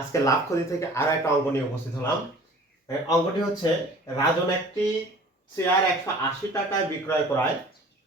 আজকে লাভ ক্ষতি থেকে আরও একটা অঙ্ক নিয়ে উপস্থিত হলাম। অঙ্কটি হচ্ছে, রাজন একটি শেয়ার একশো আশি টাকায় বিক্রয় করায়,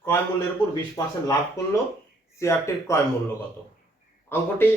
ক্রয় মূল্যের উপর বিশ পার্সেন্ট লাভ করল শেয়ারটির ক্রয় মূল্য কত? অঙ্কটি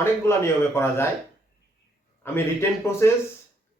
অনেকগুলো নিয়মে করা যায়। আমি রিটেন প্রসেস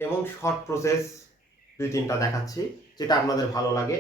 এবং শর্ট প্রসেস দুই তিনটা দেখাচ্ছি, যেটা আপনাদের ভালো লাগে,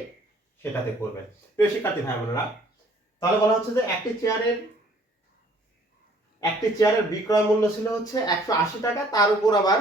সেটাতে করবেন। প্রিয় শিক্ষার্থী ভাই বোনেরা তাহলে বলা হচ্ছে যে একটি চেয়ারের একটি চেয়ারের বিক্রয় মূল্য ছিল হচ্ছে একশো আশি টাকা, তার উপর আবার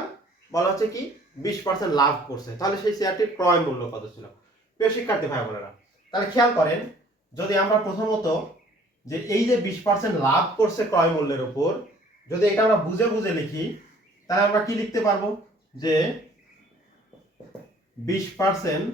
বলা হচ্ছে কি বিশ পার্সেন্ট লাভ করছে। তাহলে সেই চেয়ারটির ক্রয় মূল্য কত ছিল? প্রিয় শিক্ষার্থী ভাই বোনেরা, তাহলে খেয়াল করেন, যদি আমরা প্রথমত যে এই যে বিশ পার্সেন্ট লাভ করছে ক্রয় মূল্যের উপর, যদি এটা আমরা বুঝে বুঝে লিখি, তাহলে আমরা কি লিখতে পারব? যে বিশ পার্সেন্ট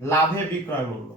লাভে বিক্রয় মূল্য।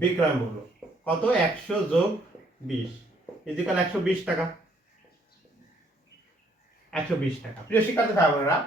বিক্রয় মূল্য। কত? একশো যোগ বিশ। ইজিকাল একশো বিশ টাকা। একশো বিশ টাকা। প্রিয় শিক্ষার্থী ভাই বোনেরা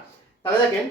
তাহলে দেখেন,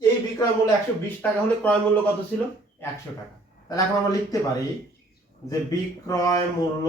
এই বিক্রয় মূল্য একশো বিশ টাকা হলে ক্রয় মূল্য কত ছিল? একশো টাকা। তাহলে এখন আমরা লিখতে পারি যে বিক্রয় মূল্য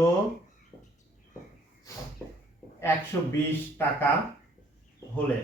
একশো বিশ টাকা হলে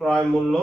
ক্রয় মূল্য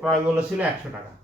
ক্রয় মূল্য ছিল একশো টাকা।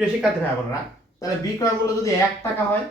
প্রিয় শিক্ষার্থী ভাই বোনেরা, তাহলে বিক্রয় মূল্য যদি এক টাকা হয়,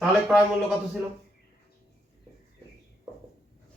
তাহলে ক্রয় মূল্য কত ছিল?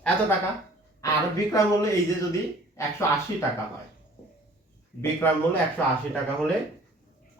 এত টাকা। আর বিক্রয় মূল্য এই যে যদি একশো আশি টাকা হয় বিক্রয় মূল্য একশো আশি টাকা হলে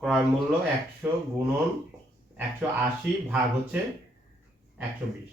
ক্রয় মূল্য একশো গুণন একশো আশি ভাগ হচ্ছে একশো বিশ।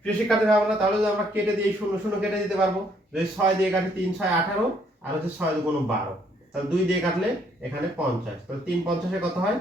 প্রিয় শিক্ষার্থী ভাবনা তাহলে যদি আমরা কেটে দিয়ে শূন্য শূন্য কেটে দিতে পারব। যদি ছয় দিয়ে কাটে তিন, ছয় আঠারো, আর হচ্ছে ছয় দুগুণ বারো। তাহলে দুই দিয়ে কাটলে এখানে পঞ্চাশ। তাহলে তিন পঞ্চাশে কত হয়?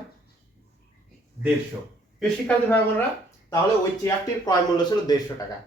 দেড়শো। প্রিয় শিক্ষার্থী ভাই বোনেরা তাহলে ওই চেয়ারটির ক্রয় মূল্য ছিল দেড়শো টাকা।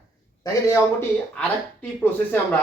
দেখেন এই অঙ্কটি আরেকটি প্রসেসে আমরা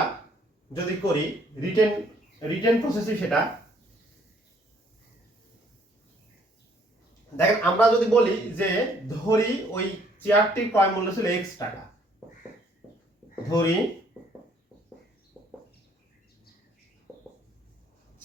যদি করি রিটেন রিটেন প্রসেসে সেটা। দেখেন, আমরা যদি বলি যে ধরি ওই চেয়ারটির ক্রয় মূল্য ছিল এক্স টাকা। ধরি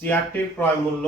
চেয়ারটির ক্রয় মূল্য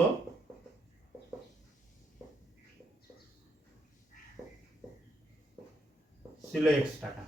ছিল এক্স টাকা।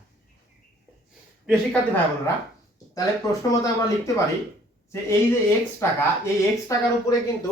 প্রিয় শিক্ষার্থী ভাই বোনেরা তাহলে প্রশ্ন মতো আমরা লিখতে পারি যে এই যে এক্স টাকা, এই এক্স টাকার উপরে কিন্তু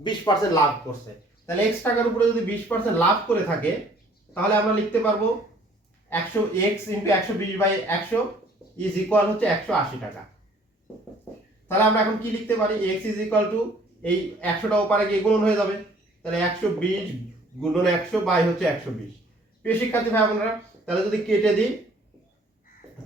বিশ পার্সেন্ট লাভ করছে। তাহলে এক্স টাকার উপরে যদি বিশ পার্সেন্ট লাভ করে থাকে, তাহলে আমরা লিখতে পারব একশো এক্স ইন্টু একশো বিশ বাই একশো ইজ ইকুয়াল হচ্ছে একশো আশি টাকা। তাহলে আমরা এখন কি লিখতে পারি? এক্স ইজ ইকুয়াল টু এই একশোটা ওপারে গিয়ে গুণন হয়ে যাবে। তাহলে একশো বিশ গুণন একশো বাই হচ্ছে একশো বিশ। প্রিয় শিক্ষার্থী ভাই, বোনেরা, তাহলে যদি কেটে দিই,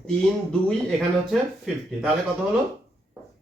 তিন, দুই, এখানে হচ্ছে ফিফটি তাহলে কত হলো?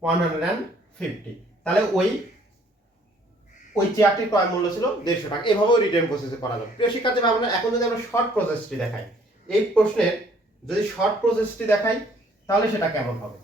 ওয়ান হান্ড্রেড অ্যান্ড ফিফটি তাহলে ওই ওই চেয়ারটির ক্রয় মূল্য ছিল দেড়শো টাকা। এভাবেও রিটার্ন প্রসেসে করা যাবে। প্রিয় শিক্ষার্থী ভাবনা এখন যদি আমরা শর্ট প্রসেসটি দেখাই, এই প্রশ্নের যদি শর্ট প্রসেসটি দেখাই, তাহলে সেটা কেমন হবে?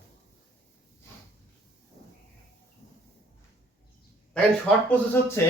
দেখেন শর্ট প্রসেস হচ্ছে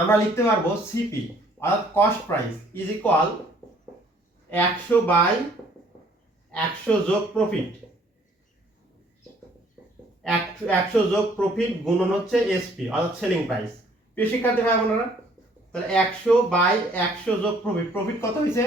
আমরা লিখতে পারব সিপি অর্থাৎ কস্ট প্রাইস ইজ ইকুয়াল একশো বাই একশো যোগ প্রফিট একশো যোগ প্রফিট গুণন হচ্ছে এসপি অর্থাৎ সেলিং প্রাইস প্রিয় শিক্ষার্থী ভাই আপনারা তাহলে একশো বাই একশো যোগ প্রফিট প্রফিট কত হয়েছে?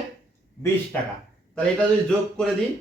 বিশ টাকা। তাহলে এটা যদি যোগ করে দিই,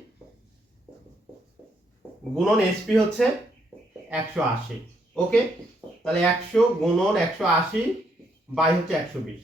গুণন এসপি হচ্ছে একশো আশি। ওকে? তাহলে একশো গুণন একশো আশি বাই হচ্ছে একশো বিশ।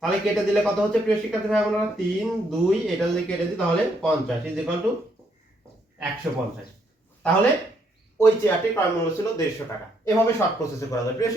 তাহলে কেটে দিলে কত হচ্ছে প্রিয় শিক্ষার্থী ভাই বোনেরা? তিন, দুই, এটা যদি কেটে দিই তাহলে পঞ্চাশ। ইজ একশো পঞ্চাশ। তাহলে ওই চেয়ারটির ক্রয় মূল্য ছিল দেড়শো টাকা। এভাবে শর্ট প্রসেসে করা যায়। প্রিয়